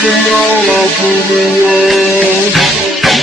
looking all over the world.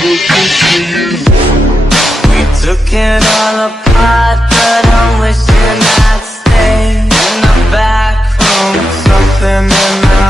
Looking for you. We took it all apart, but I'm wishing I'd stay in the back room. Something in the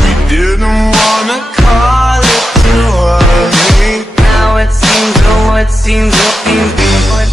We didn't wanna call it too early. Now it seems, oh, it seems, oh, it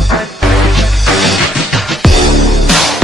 seems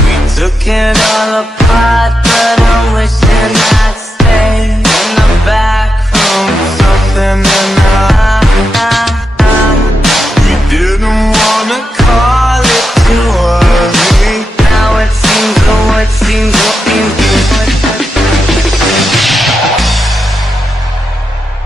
We took it all apart, but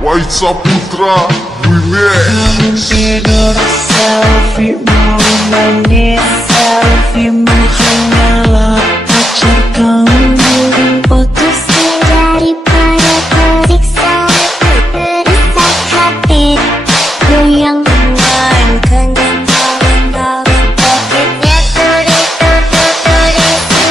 White Saputra, remix. Selfie